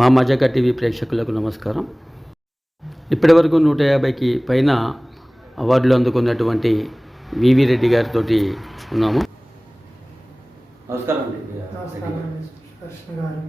మా మజాక టీవీ ప్రేక్షకులకు నమస్కారం. ఇప్పటి వరకు నూట యాభైకి పైన అవార్డులు అందుకున్నటువంటి వివి రెడ్డి గారితో ఉన్నాము. నమస్కారం నమస్కారం అండి కృష్ణ గారు.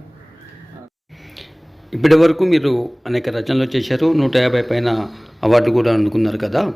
ఇప్పటి వరకు మీరు అనేక రచనలు చేశారు. నూట యాభై పైన అవార్డు కూడా అందుకున్నారు కదా.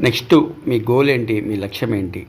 నెక్స్ట్ మీ గోల్ ఏంటి? మీ లక్ష్యం ఏంటి?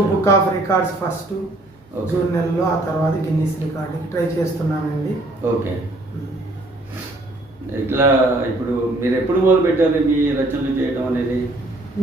Book of records first June నెలలో ఆ తర్వాత గిన్నీస్ రికార్డుకి ట్రై చేస్తున్నానండి. ఓకే ఇట్లా ఇప్పుడు మీరు ఎప్పుడు మొదలు పెట్టారు మీ రచనలు చేయడం అనేది?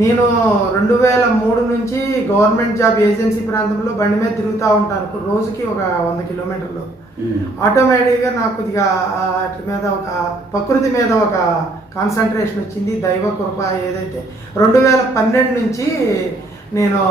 నేను రెండు వేల మూడు నుంచి గవర్నమెంట్ జాబ్ ఏజెన్సీ ప్రాంతంలో బండి మీద తిరుగుతూ ఉంటాను. రోజుకి ఒక వంద కిలోమీటర్లు. ఆటోమేటిక్గా నాకు కొద్దిగా వాటి మీద ఒక ప్రకృతి మీద ఒక కాన్సన్ట్రేషన్ వచ్చింది. దైవ కృప ఏదైతే రెండు వేల పన్నెండు నుంచి నేను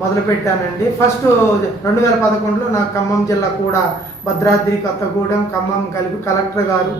మొదలుపెట్టానండి. ఫస్ట్ రెండు వేల పదకొండులో నాకు ఖమ్మం జిల్లా కూడా భద్రాద్రి కొత్తగూడెం ఖమ్మం కలిపి కలెక్టర్ గారు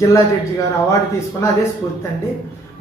జిల్లా జడ్జి గారు అవార్డు తీసుకున్న అదే స్ఫూర్తి అండి.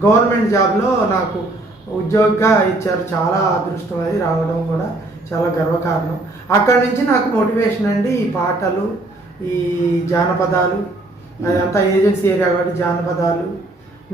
గవర్నమెంట్ జాబ్లో నాకు ఉద్యోగిగా ఇచ్చారు. చాలా అదృష్టం అది రావడం కూడా చాలా గర్వకారణం. అక్కడి నుంచి నాకు మోటివేషన్ అండి ఈ పాటలు ఈ జానపదాలు అదంతా ఏజెన్సీ ఏరియా కాబట్టి జానపదాలు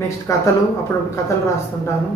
నెక్స్ట్ కథలు అప్పుడప్పుడు కథలు రాస్తుంటాను.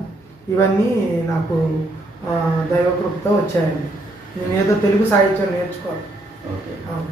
ఇవన్నీ నాకు దైవకృపతో వచ్చాయండి. నేను ఏదో తెలుగు సాహిత్యం నేర్చుకోవాలి.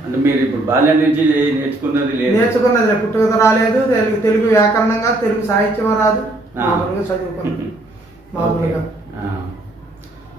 అంటే మీరు ఇప్పుడు బాల్యం నుంచి నేర్చుకున్నది లేదు. నేర్చుకున్నది పుట్టుకత రాలేదు. తెలుగు తెలుగు వ్యాకరణం కాదు తెలుగు సాహిత్యం రాదు. మామూలుగా చదువుకున్నాను మామూలుగా.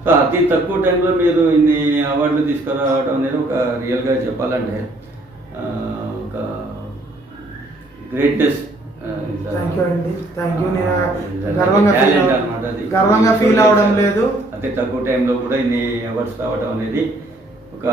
సో అతి తక్కువ టైంలో మీరు ఇన్ని అవార్డులు తీసుకురావడం అనేది ఒక రియల్గా చెప్పాలంటే ఒక గ్రేట్నెస్ థ్యాంక్ యూ అండి. థ్యాంక్ యూ నేను గర్వంగా ఫీల్ గర్వంగా ఫీల్ అవడం లేదు. అతి తక్కువ టైంలో కూడా ఇన్ని అవార్డ్స్ రావడం అనేది ఒక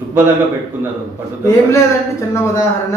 దుర్బలంగా పెట్టుకున్నారు. ఏం లేదండి చిన్న ఉదాహరణ.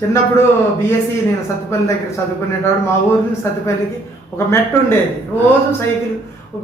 చిన్నప్పుడు బిఎస్సి నేను సత్తుపల్లి దగ్గర చదువుకునేటప్పుడు మా ఊరు నుంచి సత్తుపల్లికి ఒక మెట్ట ఉండేది. రోజు సైకిల్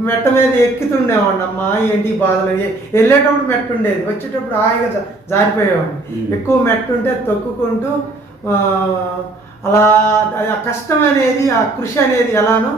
మెట్ట మీద ఎక్కుతుండేవాడిని. అమ్మా ఏంటి బాధలు? వెళ్ళేటప్పుడు మెట్ట ఉండేది. వచ్చేటప్పుడు హాయిగా జారిపోయేవాడిని. ఎక్కువ మెట్ట ఉంటే తొక్కుకుంటూ అలా ఆ కష్టం అనేది ఆ కృషి అనేది ఎలానో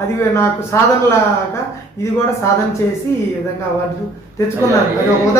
అది నాకు సాధనలాగా ఇది కూడా సాధన చేసి ఈ విధంగా అవార్డు తెచ్చుకున్నాను. అది ఒక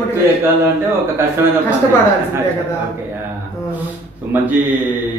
ఎత్తు ఎక్కాలంటే ఒక కష్టమైన పని. కష్టపడాల్సిందే కదా. సో మంచి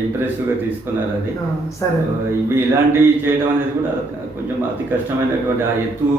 ఇంప్రెసివ్గా తీసుకున్నారు అది. సరే. ఇవి ఇలాంటివి చేయడం అనేది కూడా కొంచెం అతి కష్టమైనటువంటి ఆ ఎత్తు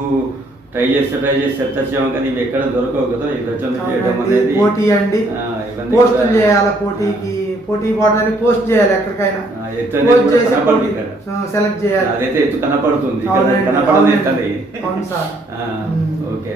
ట్రై చేస్తే ట్రై చేస్తే ఎత్తచ్చాము కానీ ఇవి ఎక్కడ దొరకవు కదా. రచనలు చేయడం అనేది. పోటీ అండి. పోస్టులు చేయాలి పోటీకి? పోటీ పోవడానికి పోస్ట్ చేయాలి ఎక్కడికైనా. పోస్ట్ చేసి. సెలెక్ట్ చేయాలి. అదైతే ఎత్తు కనపడుతుంది. కనపడదు. అవును. సార్. ఓకే.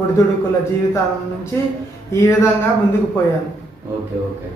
ఒడిదుడుకుల జీవితాల నుంచి ఈ విధంగా ముందుకు పోయాను. Okay okay.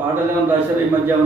పాటలు రాశారు ఈ మధ్య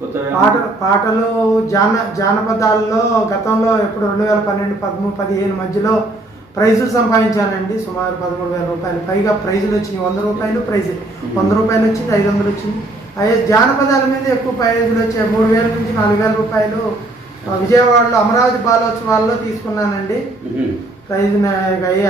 కొత్త పాట పాటలు జాన జానపదాల్లో గతంలో ఎప్పుడు రెండు వేల పన్నెండు పదమూడు పదిహేను మధ్యలో ప్రైజులు సంపాదించానండి. సుమారు పదమూడు వేల రూపాయలు. పైగా ప్రైజులు వచ్చినాయి. వంద రూపాయలు ప్రైజ్. వంద రూపాయలు వచ్చింది ఐదు వందలు వచ్చింది. అయ్యే జానపదాల మీద ఎక్కువ ప్రైజులు వచ్చాయి. మూడు వేల నుంచి నాలుగు వేల రూపాయలు. విజయవాడలో అమరావతి బాలోత్సవాల్లో తీసుకున్నానండి. Prize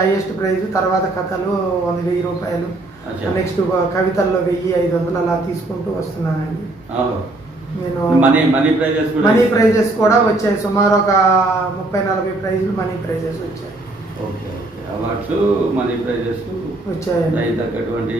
highest prize. తర్వాత కథలు వంద వెయ్యి రూపాయలు. నెక్స్ట్ కవితల్లో వెయ్యి ఐదు వందలు అలా తీసుకుంటూ వస్తున్నానండి. నేను మనీ ప్రైజెస్ కూడా వచ్చాయి. సుమారు ఒక ముప్పై నలభై ప్రైజులు మనీ ప్రైజెస్ వచ్చాయి. Okay okay. Awards money prizes వచ్చాయండి. దానికి తగ్గటువంటి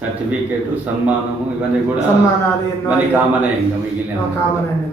సర్టిఫికేట్ సన్మానము ఇవన్నీ కూడా సన్మానాలు మనీ కామనే ఇంకా మిగిలిన కామన్ అండి.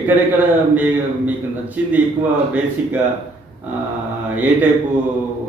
ఎక్కడెక్కడ మీ మీకు నచ్చింది ఎక్కువ బేసిక్గా ఏ టైపు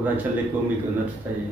రచనలు ఎక్కువ మీకు నచ్చుతాయి?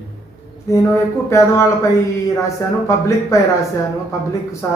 నేను ఎక్కువ పేదవాళ్ళపై రాశాను పబ్లిక్ పై రాశాను పబ్లిక్ సా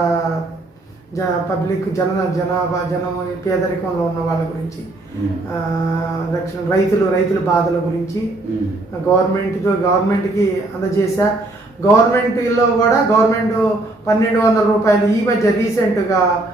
జ పబ్లిక్ జన జనాభా జనం పేదరికంలో ఉన్న వాళ్ళ గురించి రక్షణ రైతులు రైతుల బాధల గురించి మ్మ్. గవర్నమెంట్ గవర్నమెంట్కి అందజేశా. గవర్నమెంట్లో కూడా గవర్నమెంట్ పన్నెండు వందల రూపాయలు ఈ మధ్య రీసెంట్గా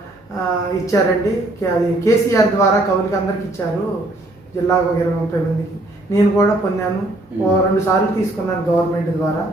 ఇచ్చారండి. అది కేసీఆర్ ద్వారా కవులకి అందరికి ఇచ్చారు. జిల్లాకు ఒక ఇరవై ముప్పై మందికి. నేను కూడా పొందాను ఓ రెండు సార్లు తీసుకున్నాను గవర్నమెంట్ ద్వారా.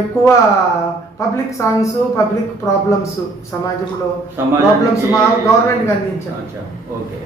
ఎక్కువ పబ్లిక్ సాంగ్స్ పబ్లిక్ ప్రాబ్లమ్స్ సమాజంలో ప్రాబ్లమ్స్ మా గవర్నమెంట్కి అందించాను అచ్చా ఓకే.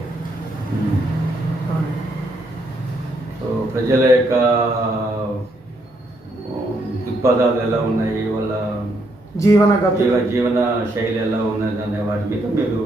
సో ప్రజల యొక్క దృక్పథాలు ఎలా ఉన్నాయి? వాళ్ళ జీవన జీవ జీవన శైలి ఎలా ఉన్నది అనే వాటి మీద మీరు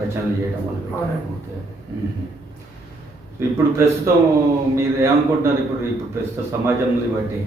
రచనలు చేయడం వల్ల. ఓకే. ఇప్పుడు ప్రస్తుతం మీరు ఏమనుకుంటున్నారు? ఇప్పుడు ఇప్పుడు ప్రస్తుత సమాజంని బట్టి.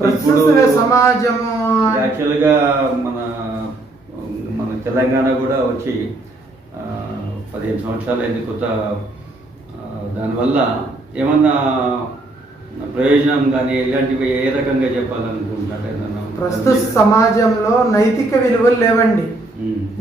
ప్రస్తుత సమాజము యాక్చువల్గా మన మన తెలంగాణ కూడా వచ్చి పదిహేను సంవత్సరాలు అయింది కొత్త దానివల్ల ఏమన్నా ప్రయోజనం కానీ ఇలాంటివి ఏ రకంగా చెప్పాలనుకుంటున్నారు? ప్రస్తుత సమాజంలో నైతిక విలువలు లేవండి.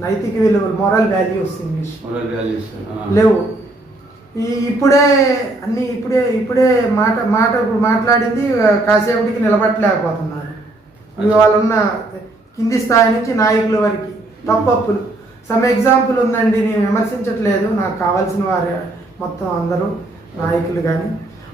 నైతిక విలువలు మొరల్ వాల్యూస్ ఇంగ్లీష్ values, ఆ. లేవు. ఈ ఇప్పుడే అన్ని ఇప్పుడే ఇప్పుడే మాట మాట మాట్లాడింది కాసేపటికి నిలబట్టలేకపోతున్నారు. ఇవి వాళ్ళున్న కింది స్థాయి నుంచి నాయకుల వరకు తప్పప్పులు సమ్ ఎగ్జాంపుల్ ఉందండి నేను విమర్శించట్లేదు. నాకు కావాల్సిన వారే మొత్తం అందరూ నాయకులు కానీ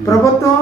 ప్రభుత్వం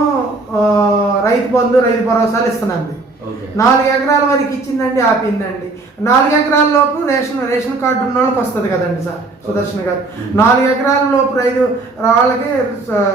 రైతు బంధు రైతు భరోసాలు ఇస్తున్నది ఓకే నాలుగు ఎకరాల వరకు ఇచ్చిందండి ఆపిందండి. నాలుగు ఎకరాల లోపు రేషన్ రేషన్ కార్డు ఉన్న వాళ్ళకి వస్తుంది కదండి సార్ సుదర్శన్ గారు. నాలుగు ఎకరాల లోపు రైతు వాళ్ళకి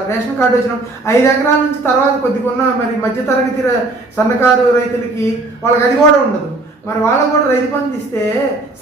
రేషన్ కార్డు వచ్చిన. ఐదు ఎకరాల నుంచి తర్వాత కొద్దిగా మరి మధ్యతరగతి ర- సన్నకారు రైతులకి వాళ్ళకి అది కూడా ఉండదు. మరి వాళ్ళకు కూడా రైతు బంధు ఇస్తే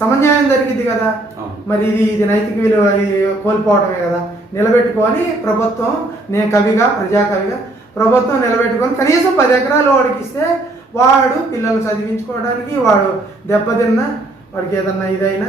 సమన్యాయం జరిగింది కదా. మరి ఇది ఇది నైతిక విలువ కోల్పోవడమే కదా. నిలబెట్టుకొని ప్రభుత్వం నేను కవిగా ప్రజాకవిగా ప్రభుత్వం నిలబెట్టుకొని కనీసం పది ఎకరాలు వాడికి ఇస్తే వాడు పిల్లలు చదివించుకోవడానికి వాడు దెబ్బతిన్న వాడికి ఏదన్నా ఇదైనా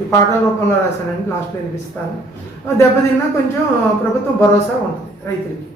ఈ పాటల రూపంలో రాశానండి లాస్ట్లో వినిపిస్తాను. దెబ్బతిన్నా కొంచెం ప్రభుత్వం భరోసా ఉంటుంది రైతులకి.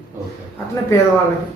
అట్లే పేదవాళ్ళకి.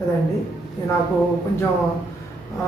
కదండి నాకు కొంచెం ఆ,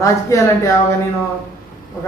రాజకీయాలంటే యావగా నేను ఒక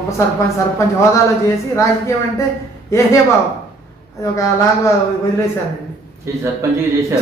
ఉప సర్పంచ్ సర్పంచ్ హోదాలో చేసి రాజకీయం అంటే ఏహే భావం అది ఒక లాగా వదిలేశానండి.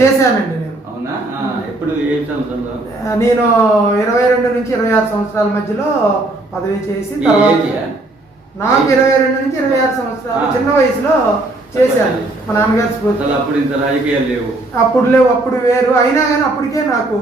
చేశానండి. అవునా? ఎప్పుడు ఏ సంవత్సరంలో? ఆ, నేను ఇరవై రెండు నుంచి ఇరవై ఆరు సంవత్సరాల మధ్యలో పదవి చేసి? నాకు ఇరవై రెండు నుంచి ఇరవై ఆరు సంవత్సరాలు. చిన్న వయసులో చేశాను. మా నాన్నగారు స్ఫూర్తి అప్పుడు ఇంత రాజకీయాలు లేవు. అప్పుడు లేవు అప్పుడు వేరు. అయినా కానీ అప్పటికే నాకు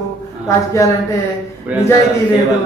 ఇప్పుడు ఎంత నిజాయితీ లేదు.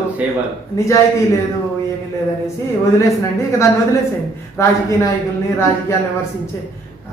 నిజాయితీ లేదు ఏమీ లేదనేసి వదిలేసినండి. ఇక దాన్ని వదిలేసేయండి. రాజకీయ నాయకుల్ని రాజకీయాలు విమర్శించే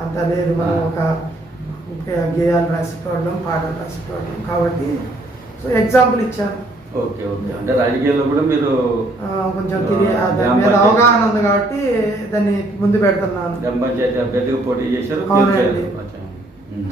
అంత లేదు. మనం ఒక గేయాలు రాసుకోవడం పాటలు రాసుకోవడం కాబట్టి సో ఎగ్జాంపుల్ ఇచ్చాను. Okay okay. అంటే రాజకీయాల్లో కూడా మీరు కొంచెం తిరిగి దాని మీద అవగాహన ఉంది కాబట్టి దాన్ని ముందు పెడుతున్నాను. గ్రామ పంచాయతీ అభ్యర్థిగా పోటీ చేశారు అవునండి.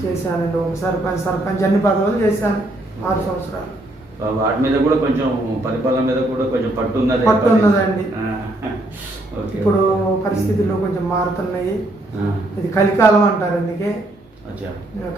చేశానండి. ఒక సర్పంచ్ సర్పంచ్ అన్ని పదవులు చేశాను ఆరు సంవత్సరాలు. వాటి మీద కూడా కొంచెం పరిపాలన మీద కూడా కొంచెం పట్టు ఉన్నది పట్టు ఉన్నదండి. ఇప్పుడు ఓకే. పరిస్థితులు కొంచెం మారుతున్నాయి. ఇది కలికాలం అంటారు అందుకే.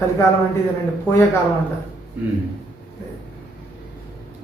కలికాలం అంటే ఇదేనండి పోయే కాలం అంటారు.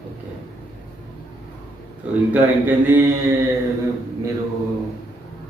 ఓకే. సో ఇంకా ఇంకెన్ని మీరు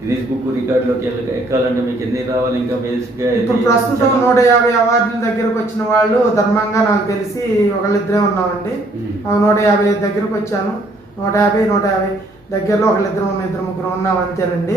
గిన్నీస్ బుక్ రికార్డులోకి వెళ్ళ- ఎక్కాలంటే మీకు ఎన్ని రావాలి? ఇంకా ఇది ఇప్పుడు ప్రస్తుతం నూట యాభై అవార్డుల దగ్గరకు వచ్చిన వాళ్ళు ధర్మంగా నాకు తెలిసి ఒకళ్ళిద్దరే ఉన్నామండి. నూట యాభై దగ్గరకు వచ్చాను. నూట యాభై నూట యాభై దగ్గరలో ఒకళ్ళిద్దరు ఇద్దరు ముగ్గురు ఉన్నాం అంతేనండి.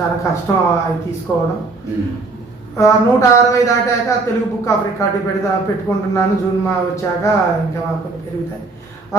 చాలా కష్టం అవి తీసుకోవడం. నూట అరవై దాటాక తెలుగు బుక్ ఆఫ్ రికార్డు పెడతా పెట్టుకుంటున్నాను. జూన్ మా వచ్చాక ఇంకా కొన్ని పెరుగుతాయి.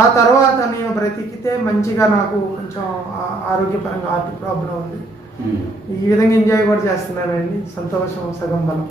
ఆ తర్వాత నేను బ్రతికితే మంచిగా నాకు కొంచెం ఆరోగ్యపరంగా హార్ట్ ప్రాబ్లం ఉంది. ఈ విధంగా ఎంజాయ్ కూడా చేస్తున్నానండి. సంతోషం సగం బలం.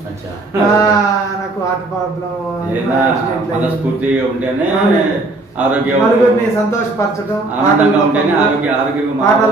నాకు హార్ట్ ప్రాబ్లం ఆరోగ్యం నలుగురిని సంతోషపరచడం పాటల ఉంటేనే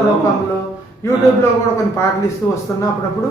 రూపంలో, ఆరోగ్య ఆరోగ్యంగా పాటల మారడం. రూపంలో యూట్యూబ్లో కూడా కొన్ని పాటలు ఇస్తూ వస్తున్నా అప్పుడప్పుడు.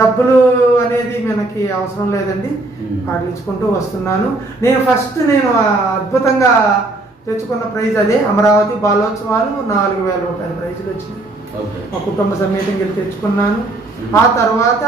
డబ్బులు అనేది మనకి అవసరం లేదండి. పాటలు ఇచ్చుకుంటూ వస్తున్నాను. నేను ఫస్ట్ నేను అద్భుతంగా తెచ్చుకున్న ప్రైజ్ అదే అమరావతి బాలోత్సవాలు నాలుగు వేల రూపాయల ప్రైజులు వచ్చినాయి ఓకే. మా కుటుంబ సమేతంగా వెళ్ళి తెచ్చుకున్నాను. ఆ తర్వాత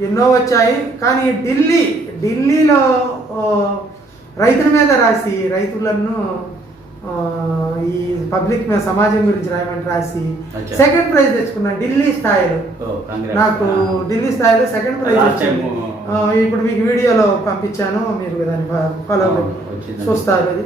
ఎన్నో వచ్చాయి. కానీ ఢిల్లీ ఢిల్లీలో రైతుల మీద రాసి రైతులను ఈ పబ్లిక్ మీద సమాజం గురించి రాయమని రాసి. సెకండ్ ప్రైజ్ తెచ్చుకున్నాను ఢిల్లీ స్థాయిలో. నాకు ఢిల్లీ స్థాయిలో సెకండ్ ప్రైజ్ వచ్చింది. ఇప్పుడు మీకు వీడియోలో పంపించాను మీరు దాన్ని ఫాలో. చూస్తారు అది.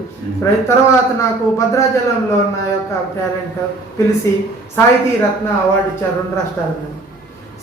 తర్వాత నాకు భద్రాచలంలో నా యొక్క టాలెంట్ పిలిచి సాహితీ రత్న అవార్డు ఇచ్చారు రెండు రాష్ట్రాలకు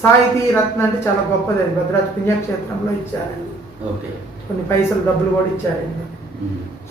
సాహితీ రత్న అంటే చాలా గొప్పది అది. భద్రాచల పుణ్యక్షేత్రంలో ఇచ్చారండి. ఓకే. కొన్ని పైసలు డబ్బులు కూడా ఇచ్చారండి.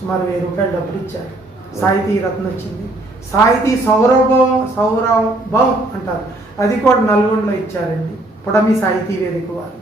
సుమారు వెయ్యి రూపాయలు డబ్బులు ఇచ్చారు. సాహితీ రత్న వచ్చింది. సాహితీ సౌరభం సౌరభం అంటారు. అది కూడా నల్గొండలో ఇచ్చారండి. పుడమి సాహితీ వేదిక వారు.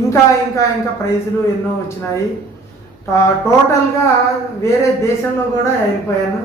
ఇంకా ఇంకా ఇంకా ప్రైజులు ఎన్నో వచ్చినాయి. టోటల్గా వేరే దేశంలో కూడా వెళ్ళిపోయాను.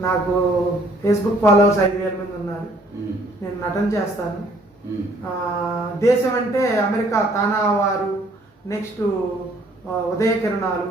నాకు ఫేస్బుక్ ఫాలోవర్స్ ఐదు వేల మంది ఉన్నారు. నేను నటన చేస్తాను. దేశం అంటే అమెరికా తానా వారు నెక్స్ట్ ఉదయ కిరణాలు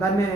దాన్నే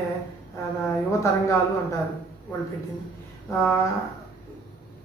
యువ తరంగాలు అంటారు వాళ్ళు పెట్టింది.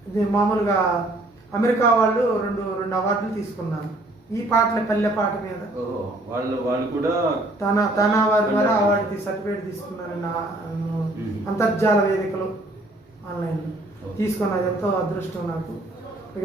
ఇది మామూలుగా అమెరికా వాళ్ళు రెండు రెండు అవార్డులు తీసుకున్నారు. ఈ పాటల పల్లె పాట మీద. వాళ్ళు వాళ్ళు కూడా తన తన వారి ద్వారా అవార్డు సర్టిఫికేట్ తీసుకున్నాను నా మ్మ్. అంతర్జాల వేదికలో ఆన్లైన్లో ఓకే. తీసుకున్నది ఎంతో అదృష్టం నాకు.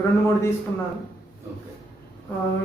రెండు మూడు తీసుకున్నాను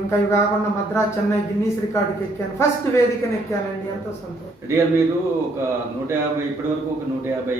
ఇంకా ఇవి కాకుండా మద్రాస్ చెన్నై గిన్నీస్ రికార్డుకి ఎక్కాను. ఫస్ట్ వేదికను ఎక్కానండి. ఎంతో సంతోషం. గారు మీరు ఒక నూట యాభై ఇప్పటి వరకు ఒక నూట యాభై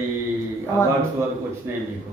అవార్డ్స్ వరకు వచ్చినాయి మీకు.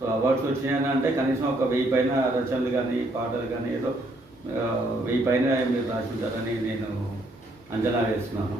సో అవార్డ్స్ వచ్చినాయని అంటే కనీసం ఒక వెయ్యి పైన రచనలు కానీ పాటలు కానీ ఏదో వెయ్యి పైన మీరు రాసి ఉంటారని నేను అంచనా వేస్తున్నాను.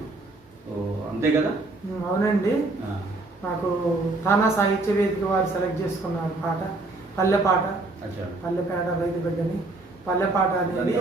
సో అంతే కదా? అవునండి. నాకు తానా సాహిత్య వేదిక వారు సెలెక్ట్ చేసుకున్నారు పాట పల్లె పాట. అచ్చా. పల్లెపేట రైతు బిడ్డని. పల్లెపాట అనేది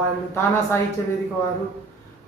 వాళ్ళు తానా సాహిత్య వేదిక వారు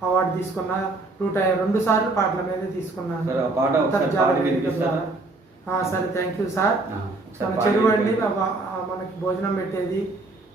అవార్డు తీసుకున్న నూట రెండు సార్లు పాటల మీద తీసుకున్నాను. సరే, థ్యాంక్ యూ సార్ మన చెరువు అండి మనకి భోజనం పెట్టేది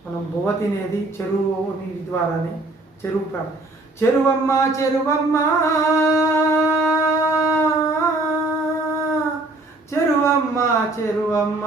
మనం బువ్వ తినేది చెరువు నీటి ద్వారానే చెరువు పాట చెరువమ్మ చెరువమ్మ చెరువమ్మ చెరువమ్మ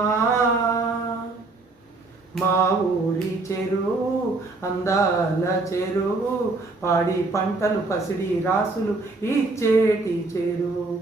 మా ఊరి చెరువు అందాల చెరువు పాడి పంటలు పసిడి రాసులు ఇచ్చేటి చెరువు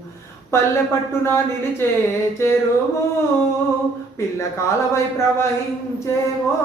పల్లె పట్టున నిలిచే చెరువు పిల్ల కాలవై ప్రవహించే ఓ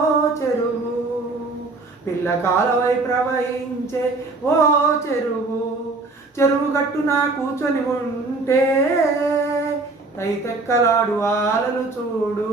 చెరువు. పిల్ల కాలవై ప్రవహించే ఓ చెరువు. చెరువు గట్టున కూర్చొని ఉంటే తైతెక్కలాడు అలలు చూడు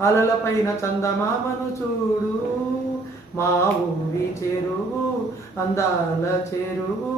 అలలపైన చందమామను చూడు. మా ఊరి చెరువు అందాల చెరువు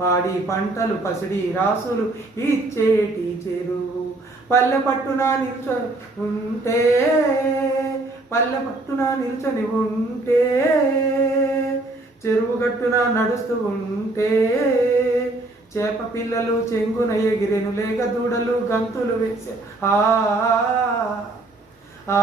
పాడి పంటలు పసిడి రాసులు ఇచ్చేటి చెరువు. పల్లె పట్టున నిల్చొని ఉంటే పల్లె పట్టున నిల్చొని ఉంటే చెరువు గట్టున నడుస్తూ ఉంటే చేప పిల్లలు చెంగున ఎగిరెను లేక దూడలు గంతులు వేసే. ఆ ఆ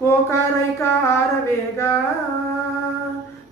కోకారైక ఆరవేగా.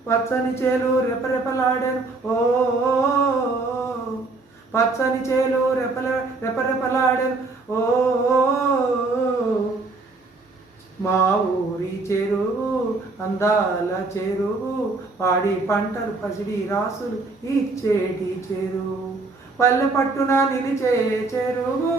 పచ్చని చేలు రెపరెపలాడాను. ఓ పచ్చని చేలు రెపల రెపరెపలాడాను. ఓ మా ఊరి చెరువు అందాల చెరువు పాడి పంటలు పసిడి రాసులు ఇచ్చేటి చెరువు పల్లె పట్టున నిలిచే చెరువు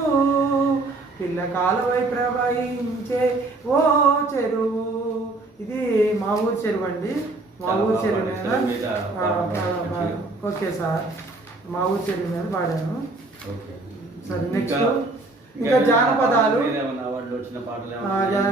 పిల్ల కాలువై ప్రవహించే ఓ చెరువు ఇది మా ఊరి చెరువు అండి. మా ఊరి చెరువు. మీద. Okay sir. మా ఊరి చెరువు మీద పాడాను. సరే, నెక్స్ట్ ఇంకా జానపదాలు.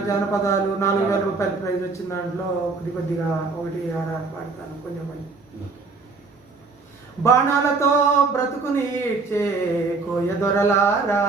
జానపదాలు. నాలుగు వేల రూపాయల ప్రైజ్ వచ్చిన దాంట్లో కొద్ది కొద్దిగా ఒకటి ఆరు పాడతాను కొంచెం కొంచెం. బాణాలతో బ్రతుకుని ఇచ్చే కోయ దొరలారా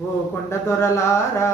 ఓ కొండ దొరలారా.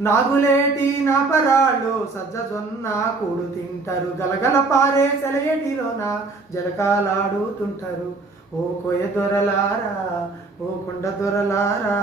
నాగులేటి నాపరాళ్ళు సజ్జ జొన్న కూడు తింటారు గలగల పారే సెలయేటిలోన జలకాలాడుతుంటారు ఓ కోయ దొరలారా. ఓ కొండ దొరలారా.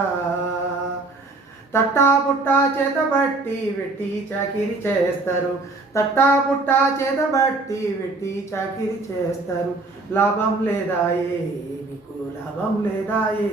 తట్టా పుట్టా చేతబట్టి వెట్టి చాకిరి చేస్తారు. తట్టా పుట్టా చేతబట్టి వెట్టి చాకిరి చేస్తారు. లాభం లేదాయే నీకు లాభం లేదాయే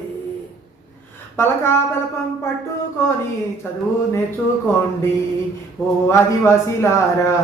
పలకా బలపం పట్టుకొని చదువు నేర్చుకోండి. ఓ ఆదివాసీలారా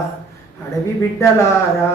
అడవి బిడ్డలారా.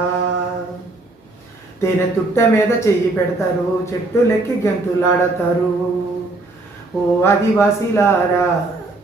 తేనె తుట్ట మీద చెయ్యి పెడతారు చెట్టు లెక్కి గెంతులాడతారు. ఓ ఆదివాసీలారా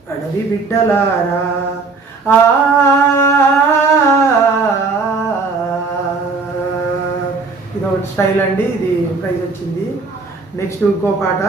అడవి బిడ్డలారా. ఆ ఇది ఒకటి స్టైల్ అండి ఇది ప్రైజ్ వచ్చింది. నెక్స్ట్ ఇంకో పాట.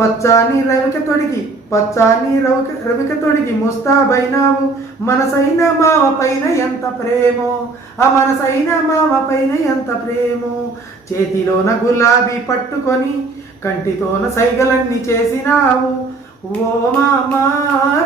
పచ్చాని రవిక తొడిగి. పచ్చాని రవిక రవిక తొడిగి ముస్తాబైనావు. మనసైన మావ పైన ఎంత ప్రేమో. ఆ మనసైన మావ పైన ఎంత ప్రేమో. చేతిలోన గులాబీ పట్టుకొని కంటితోన సైగలన్నీ చేసినావు. ఓ మామా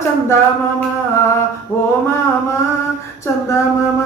చందామామ ఓ మామా చందామామ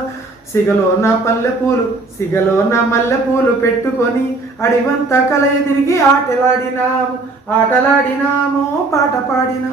సిగలో నా పల్లె పూలు సిగలో నా మల్లె పూలు పెట్టుకొని అడివంతా కలయ తిరిగి ఆటలాడినాము ఆటలాడినాము పాట పాడినా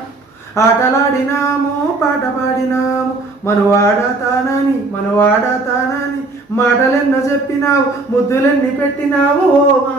ఆటలాడినాము పాట పాడినాము. మనువాడ తానని మనువాడ తానని మాటలెన్నో చెప్పినావు ముద్దులెన్ని పెట్టినావు ఓ మా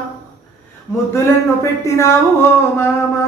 ముద్దులెన్నో పెట్టినావు ఓ మామా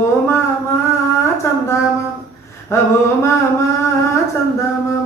ఓ మామా చందామా ఓ మామా చందామా.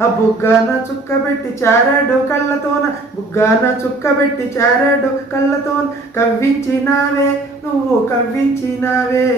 ఆ బుగ్గాన చుక్క పెట్టి చారాడు కళ్ళతోన బుగ్గాన చుక్క పెట్టి చారాడు కళ్ళతోన కవ్వించినావే నువ్వు కవ్వించినావే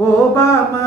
ఓ బామా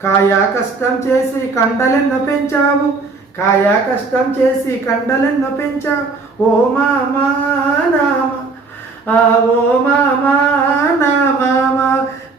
కాయా కష్టం చేసి కండలెన్న పెంచావు కాయా కష్టం చేసి కండలెన్న పెంచావు ఓ మామా నామా. ఆ ఓ మామా నా మామా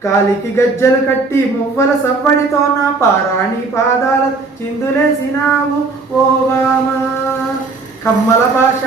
కాలికి గజ్జలు కట్టి మువ్వల సవ్వడితో నా పారాణి పాదాల చిందులేసినావు ఓ మామా కమ్మల భాష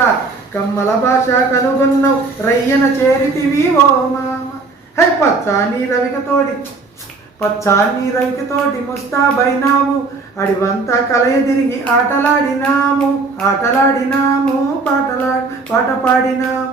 కమ్మల భాష కనుగొన్నావు రయ్యన చేరితివి ఓ మామ. హై పచ్చాని రవికతోడి పచ్చాని రవికతోటి ముస్తాబైనాము అడివంతా కలయ తిరిగి ఆటలాడినాము ఆటలాడినాము పాటలా పాట పాడినాం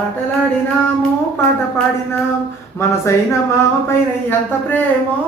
ఆటలాడినాము పాట పాడినాం. మనసైన మామ పైన ఎంత ప్రేమో.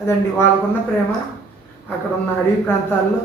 అదండి వాళ్ళకున్న ప్రేమ. అక్కడ ఉన్న అడవి ప్రాంతాల్లో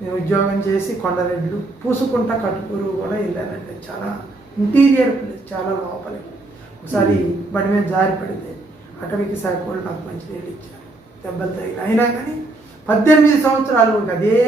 నేను ఉద్యోగం చేసి కొండరెడ్లు పూసుకుంటా కట్టుకూరు కూడా వెళ్ళానండి. చాలా ఇంటీరియర్ ప్లేస్ చాలా లోపలికి ఒకసారి బండి మీద జారి పడింది. అటవీకి శాఖ వాళ్ళు నాకు మంచి నీళ్ళు ఇచ్చారు. దెబ్బలు తగిలి. అయినా కానీ పద్దెనిమిది సంవత్సరాలు అదే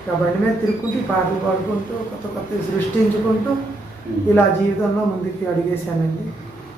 ఇక బండి మీద తిరుక్కుంటూ ఈ పాటలు పాడుకుంటూ కొత్త కొత్త సృష్టించుకుంటూ ఇలా జీవితంలో ముందుకు అడిగేశానండి.